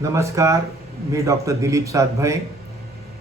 नमस्कार मी डॉक्टर दिलीप सातभाई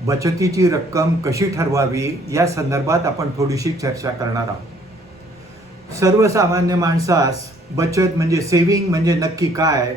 बचतीची रक्कम कशी ठरवावी या संदर्भात आपण थोडीशी चर्चा करणार आहोत. सर्वसामान्य माणसास बचत म्हणजे सेविंग म्हणजे नक्की काय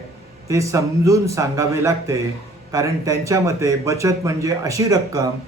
ते समजून सांगावे लागते कारण त्यांच्या मते बचत म्हणजे अशी रक्कम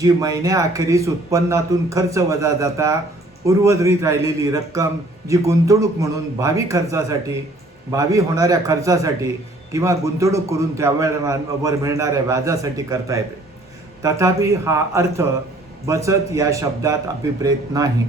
जी महिन्याअखेरीस उत्पन्नातून खर्च वजा जाता उर्वरित राहिलेली रक्कम जी गुंतवणूक म्हणून भावी खर्चासाठी भावी होणाऱ्या खर्चासाठी किंवा गुंतवणूक करून त्यावेळेवर मिळणाऱ्या व्याजासाठी करता येते. तथापि हा अर्थ बचत या शब्दात अभिप्रेत नाही.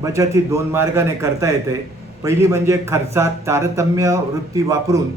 बचत ही दोन मार्गाने करता येते. पहिली म्हणजे खर्चात तारतम्य वृत्ती वापरून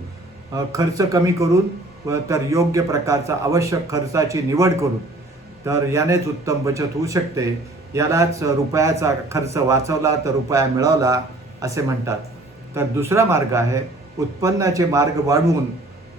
खर्च कमी करून व तर योग्य प्रकारचा आवश्यक खर्चाची निवड करून. तर यानेच उत्तम बचत होऊ शकते. यालाच रुपयाचा खर्च वाचवला तर रुपया मिळवला असे म्हणतात. तर दुसरा मार्ग आहे उत्पन्नाचे मार्ग वाढवून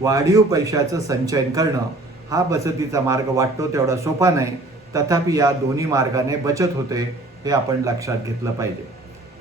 वाढीव पैशाचं संचयन करणं हा बचतीचा मार्ग वाटतो तेवढा सोपा नाही. तथापि या दोन्ही मार्गाने बचत होते हे आपण लक्षात घेतलं पाहिजे.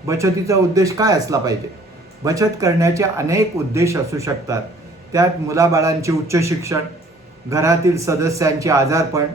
बचतीचा उद्देश काय असला पाहिजे? बचत करण्याचे अनेक उद्देश असू शकतात. त्यात मुलाबाळांचे उच्च शिक्षण घरातील सदस्यांचे आजारपण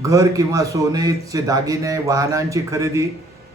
घर किंवा सोनेचे दागिने वाहनांची खरेदी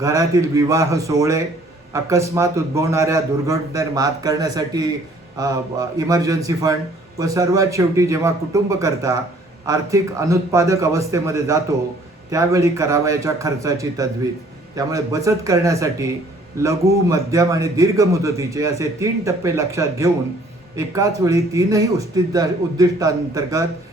घरातील विवाह सोहळे अकस्मात उद्भवणाऱ्या दुर्घटनेवर मात करण्यासाठी इमर्जन्सी फंड व सर्वात शेवटी जेव्हा कुटुंब करता आर्थिक अनुत्पादक अवस्थेमध्ये जातो त्यावेळी करावयाच्या खर्चाची तजवीज. त्यामुळे बचत करण्यासाठी लघु मध्यम आणि दीर्घ मुदतीचे असे तीन टप्पे लक्षात घेऊन एकाच वेळी तीनही उस्तिद उद्दिष्टांतर्गत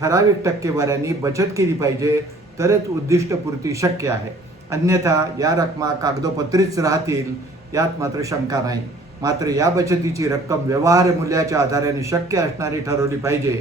ठराविक टक्केवाऱ्यांनी बचत केली पाहिजे तरच उद्दिष्टपूर्ती शक्य आहे. अन्यथा या रकमा कागदोपत्रीच राहतील यात मात्र शंका नाही. मात्र या बचतीची रक्कम व्यवहार मूल्याच्या आधाराने शक्य असणारी ठरवली पाहिजे.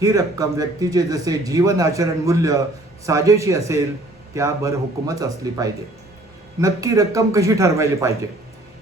ही रक्कम व्यक्तीचे जसे जीवन आचरण मूल्य साजेशी असेल त्या हुकूमच असली पाहिजे. नक्की रक्कम कशी ठरवायली पाहिजे?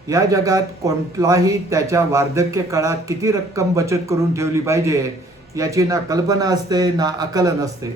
या जगात कोणताही त्याच्या वार्धक्य काळात किती रक्कम बचत करून ठेवली पाहिजे याची ना कल्पना असते ना आकलन असते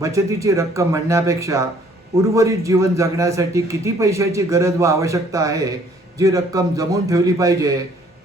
बचतीची रक्कम म्हणण्यापेक्षा उर्वरित जीवन जगण्यासाठी किती पैशाची गरज व आवश्यकता आहे जी रक्कम जमून ठेवली पाहिजे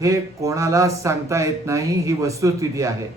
हे कोणालाच सांगता येत नाही. ही वस्तुस्थिती आहे.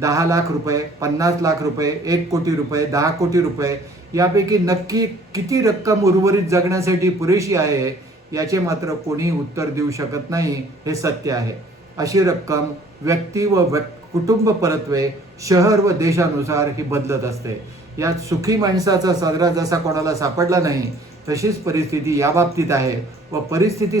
दहा लाख रुपये पन्नास लाख रुपये एक कोटी रुपये दहा कोटी रुपये यापैकी नक्की किती रक्कम उर्वरित जगण्यासाठी पुरेशी आहे याचे मात्र कोणी उत्तर देऊ शकत नाही. हे सत्य आहे. अशी रक्कम व्यक्ती व व्यक कुटुंब परत्वे शहर व देशानुसार ही बदलत असते. यात सुखी माणसाचा साजरा जसा कोणाला सापडला नाही तशीच परिस्थिती या बाबतीत आहे. व परिस्थिती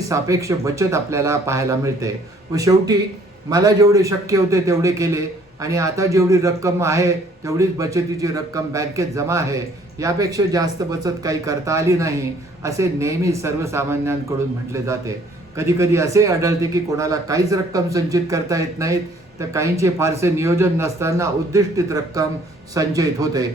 सापेक्ष बचत आपल्याला पाहायला मिळते. व शेवटी मला जेवढे शक्य होते तेवढे केले आणि आता जेवढी रक्कम आहे तेवढीच बचतीची रक्कम बँकेत जमा आहे यापेक्षा जास्त बचत काही करता आली नाही असे नेहमी सर्वसामान्यांकडून म्हटले जाते. कधीकधी असे आढळते की कोणाला काहीच रक्कम संचित करता येत नाहीत तर काहींचे फारसे नियोजन नसताना उद्दिष्टित रक्कम संचयित होते.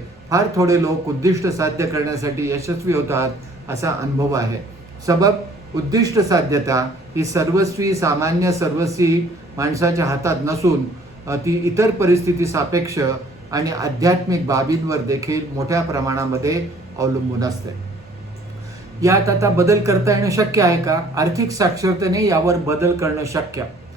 फार थोडे लोक उद्दिष्ट साध्य करण्यासाठी यशस्वी होतात असा अनुभव आहे. सबब उद्दिष्ट साध्यता ही सर्वस्वी सामान्य सर्वस्वी माणसाच्या हातात नसून ती इतर परिस्थिती सापेक्ष आणि आध्यात्मिक बाबींवर देखील मोठ्या प्रमाणामध्ये अवलंबून असते. यात आता बदल करता येणं शक्य आहे का? आर्थिक साक्षरतेने यावर बदल करणं शक्य.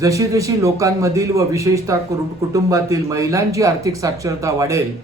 जशी जशी लोकांमधील व विशेषतः कुटुंबातील महिलांची आर्थिक साक्षरता वाढेल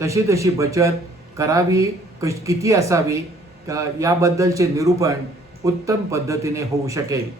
तशी तशी बचत करावी किती असावी याबद्दलचे निरूपण उत्तम पद्धतीने होऊ शकेल.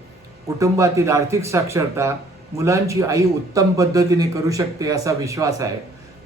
कुटुंबातील आर्थिक साक्षरता मुलांची आई उत्तम पद्धतीने करू शकते असा विश्वास आहे.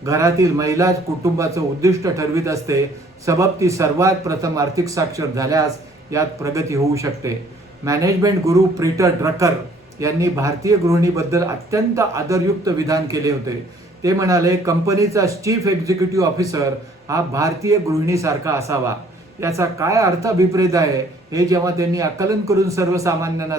घरातील महिलाच कुटुंबाचं उद्दिष्ट ठरवित असते. सबब ती सर्वात प्रथम आर्थिक साक्षर झाल्यास यात प्रगती होऊ शकते. मॅनेजमेंट गुरु प्रीटर ड्रकर यांनी भारतीय गृहिणीबद्दल अत्यंत आदरयुक्त विधान केले होते. ते म्हणाले कंपनीचा चीफ एक्झिक्युटिव्ह ऑफिसर हा भारतीय गृहिणीसारखा असावा. याचा काय अर्थ अभिप्रेत आहे हे जेव्हा त्यांनी आकलन करून सर्वसामान्यांना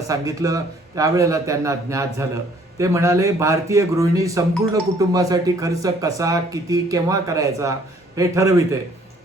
सांगितलं त्यावेळेला त्यांना ज्ञात झालं. ते म्हणाले भारतीय गृहिणी संपूर्ण कुटुंबासाठी खर्च कसा किती केव्हा करायचा हे ठरविते.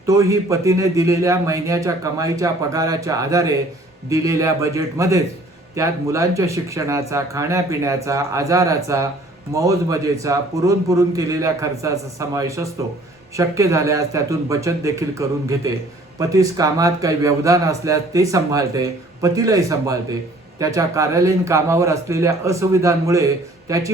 तोही पतीने दिलेल्या महिन्याच्या कमाईच्या पगाराच्या आधारे दिलेल्या बजेटमध्येच त्यात मुलांच्या शिक्षणाचा खाण्यापिण्याचा आजाराचा मौज मजेचा पुरून पुरून केलेल्या खर्चाचा समावेश असतो. शक्य झाल्यास त्यातून बचत देखील करून घेते. पतीस कामात काही व्यवधान असल्यास ते सांभाळते पतीलाही सांभाळते. त्याच्या कार्यालयीन कामावर असलेल्या असुविधांमुळे त्याची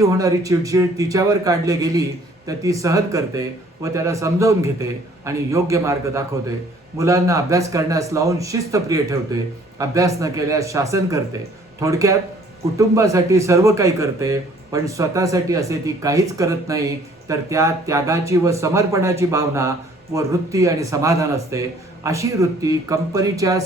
होणारी चिडचिड तिच्यावर काढली गेली तर ती सहन करते व त्याला समजावून घेते आणि योग्य मार्ग दाखवते. मुलांना अभ्यास करण्यास लावून शिस्तप्रिय ठेवते. अभ्यास न केल्यास शासन करते. थोडक्यात कुटुंबासाठी सर्व काही करते पण स्वतःसाठी असे ती काहीच करत नाही तर त्या त्यागाची व समर्पणाची भावना व वृत्ती आणि समाधान असते. अशी वृत्ती कंपनीच्या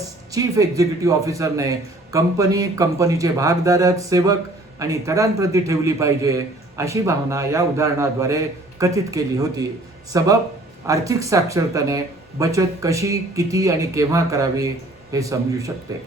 चीफ एक्झिक्युटिव्ह ऑफिसरने कंपनी कंपनीचे भागधारक सेवक आणि इतरांप्रती ठेवली पाहिजे अशी भावना या उदाहरणाद्वारे कथित केली होती. सबब आर्थिक साक्षरतेने बचत कशी किती आणि केव्हा करावी हे समजू शकते.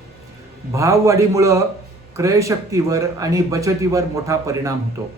भाववाढीमुळं क्रयशक्तीवर आणि बचतीवर मोठा परिणाम होतो.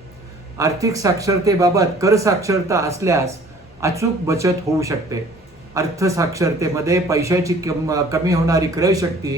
आर्थिक साक्षरतेबाबत कर साक्षरता असल्यास अचूक बचत होऊ शकते. अर्थसाक्षरतेमध्ये पैशाची किम कमी होणारी क्रयशक्ती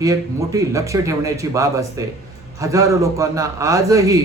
ही एक मोठी लक्ष ठेवण्याची बाब असते. हजारो लोकांना आजही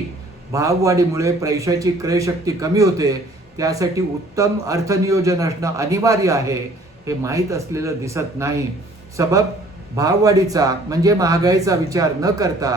भाववाढीमुळे पैशाची क्रयशक्ती कमी होते. त्यासाठी उत्तम अर्थनियोजन असणं अनिवार्य आहे हे माहीत असलेलं दिसत नाही. सबब भाववाढीचा म्हणजे महागाईचा विचार न करता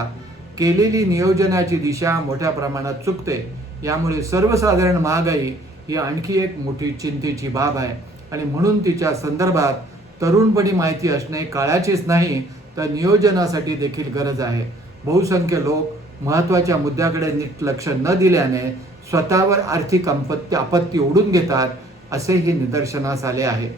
केलेली नियोजनाची दिशा मोठ्या प्रमाणात चुकते. यामुळे सर्वसाधारण महागाई ही आणखी एक मोठी चिंतेची बाब आहे. आणि म्हणून तिच्या संदर्भात तरुणपणी माहिती असणे काळाचीच नाही तर नियोजनासाठी देखील गरज आहे. बहुसंख्य लोक महत्त्वाच्या मुद्द्याकडे नीट लक्ष न दिल्याने स्वतःवर आर्थिक आपत्ती आपत्ती ओढून घेतात असेही निदर्शनास आले आहे.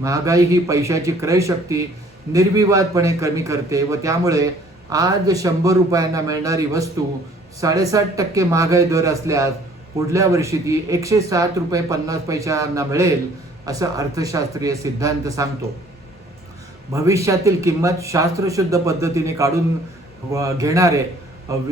महागाई ही पैशाची क्रयशक्ती निर्विवादपणे कमी करते व त्यामुळे आज शंभर रुपयांना मिळणारी वस्तू साडेसात टक्के महागाई दर असल्यास पुढल्या वर्षी ती एकशे सात रुपये पन्नास पैशांना मिळेल असं अर्थशास्त्रीय सिद्धांत सांगतो. भविष्यातील किंमत शास्त्रशुद्ध पद्धतीने काढून व- घेणारे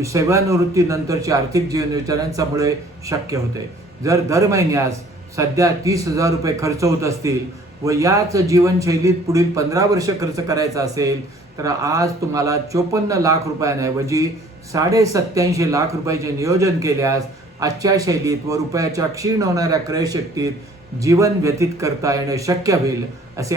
सेवानिवृत्तीनंतरची आर्थिक जीवनयोजनांच्यामुळे शक्य होते. जर दर महिन्यास सध्या तीस हजार रुपये खर्च होत असतील व याच जीवनशैलीत पुढील पंधरा वर्ष खर्च करायचा असेल तर आज तुम्हाला चोपन्न लाख रुपयांऐवजी साडे सत्याऐंशी लाख रुपयाचे नियोजन केल्यास आजच्या शैलीत व रुपयाच्या क्षीण होणाऱ्या क्रयशक्तीत जीवन व्यतीत करता येणे शक्य होईल असे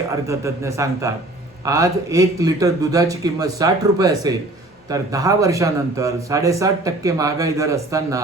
अर्थतज्ञ सांगतात. आज एक लिटर दुधाची किंमत साठ रुपये असेल तर दहा वर्षानंतर साडेसात टक्के महागाई दर असताना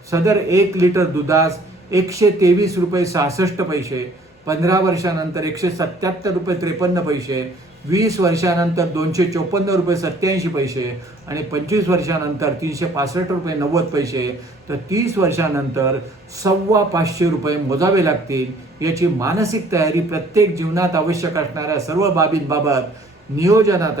सदर एक लिटर दुधास एकशे तेवीस रुपये सहासष्ट पैसे पंधरा वर्षानंतर एकशे सत्याहत्तर रुपये त्रेपन्न पैसे वीस वर्षानंतर दोनशे चोपन्न रुपये सत्याऐंशी पैसे आणि पंचवीस वर्षानंतर तीनशे पासष्ट रुपये नव्वद पैसे तर तीस वर्षानंतर सव्वा पाचशे रुपये मोजावे लागतील याची मानसिक तयारी प्रत्येक जीवनात आवश्यक असणाऱ्या सर्व बाबींबाबत नियोजनात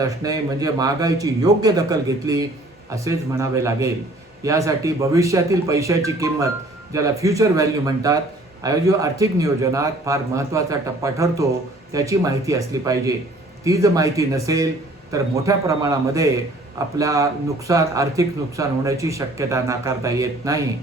असणे म्हणजे महागाईची योग्य दखल घेतली असेच म्हणावे लागेल. यासाठी भविष्यातील पैशाची किंमत ज्याला फ्युचर व्हॅल्यू म्हणतात आयोजित आर्थिक नियोजनात फार महत्त्वाचा टप्पा ठरतो त्याची माहिती असली पाहिजे. ती जर माहिती नसेल तर मोठ्या प्रमाणामध्ये आपल्या नुकसान आर्थिक नुकसान होण्याची शक्यता नाकारता येत नाही.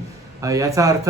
याचा अर्थ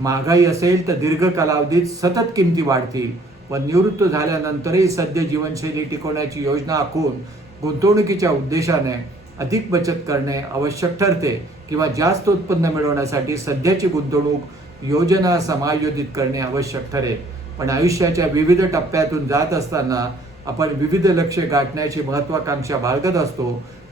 महागाई असेल तर दीर्घ कालावधीत सतत किमती वाढतील व निवृत्त झाल्यानंतरही सद्य जीवनशैली टिकवण्याची योजना आखून गुंतवणुकीच्या उद्देशाने अधिक बचत करणे आवश्यक ठरते किंवा जास्त उत्पन्न मिळवण्यासाठी सध्याची गुंतवणूक योजना समायोजित करणे आवश्यक ठरेल. पण आयुष्याच्या विविध टप्प्यातून जात असताना आपण विविध लक्ष्य गाठण्याची महत्वाकांक्षा बाळगत असतो.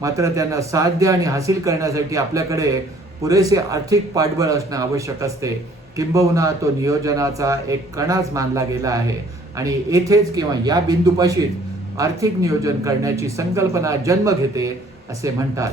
मात्र त्यांना साध्य आणि हासिल करण्यासाठी आपल्याकडे पुरेसे आर्थिक पाठबळ असणं आवश्यक असते. किंबहुना तो नियोजनाचा एक कणाच मानला गेला आहे. आणि येथेच किंवा या बिंदूपाशीच आर्थिक नियोजन करण्याची संकल्पना जन्म घेते असे म्हणतात.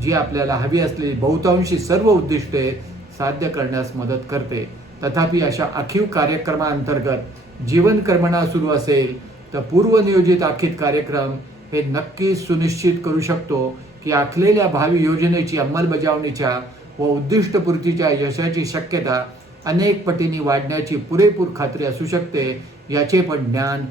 जी आपल्याला हवी असलेली बहुतांशी सर्व उद्दिष्टे साध्य करण्यास मदत करते. तथापि अशा आखीव कार्यक्रमाअंतर्गत जीवन कर्मणा सुरू असेल तर पूर्वनियोजित आखित कार्यक्रम हे नक्कीच सुनिश्चित करू शकतो की आखलेल्या भावी योजनेची अंमलबजावणीच्या व उद्दिष्टपूर्तीच्या यशाची शक्यता अनेक पटींनी वाढण्याची पुरेपूर खात्री असू शकते याचे पण ज्ञान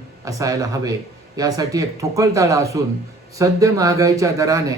असायला हवे. यासाठी एक ठोकळताळा असून सद्य महागाईच्या दराने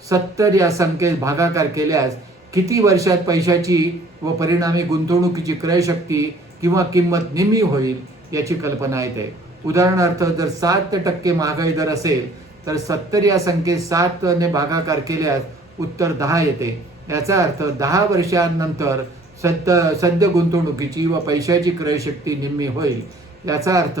सत्तर या संख्येत भागाकार केल्यास किती वर्षात पैशाची व परिणामी गुंतवणुकीची क्रयशक्ती किंवा किंमत निम्मी होईल याची कल्पना येते. उदाहरणार्थ जर सात टक्के महागाई दर असेल तर सत्तर या संख्येत सातने भागाकार केल्यास उत्तर दहा येते. याचा अर्थ दहा वर्षांनंतर सद्य सद्य गुंतवणुकीची व पैशाची क्रयशक्ती निम्मी होईल. याचा अर्थ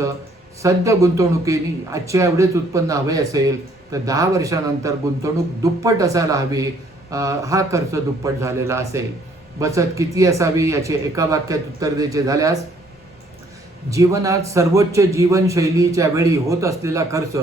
सद्य गुंतवणुकीने आजच्या एवढेच उत्पन्न हवे असेल तर दहा वर्षानंतर गुंतवणूक दुप्पट असायला हवी. हा खर्च दुप्पट झालेला असेल. बचत किती असावी याचे एका वाक्यात उत्तर द्यायचे झाल्यास जीवनात सर्वोच्च जीवनशैलीच्या वेळी होत असलेला खर्च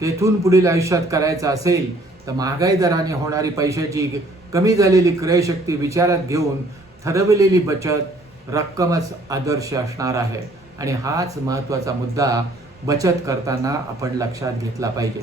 तेथून पुढील आयुष्यात करायचा असेल तर महागाई दराने होणारी पैशाची कमी झालेली क्रयशक्ती विचारात घेऊन ठरवलेली बचत रक्कमच आदर्श असणार आहे. आणि हाच महत्त्वाचा मुद्दा बचत करताना आपण लक्षात घेतला पाहिजे.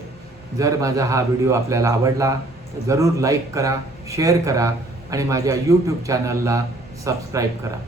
जर माझा हा व्हिडिओ आपल्याला आवडला तर जरूर लाईक करा शेअर करा आणि माझ्या यूट्यूब चॅनलला सबस्क्राईब करा.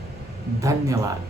धन्यवाद.